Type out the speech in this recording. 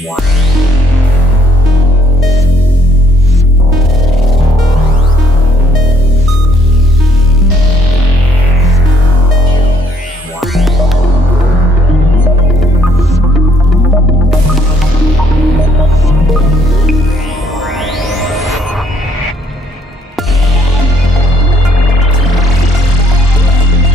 Wow.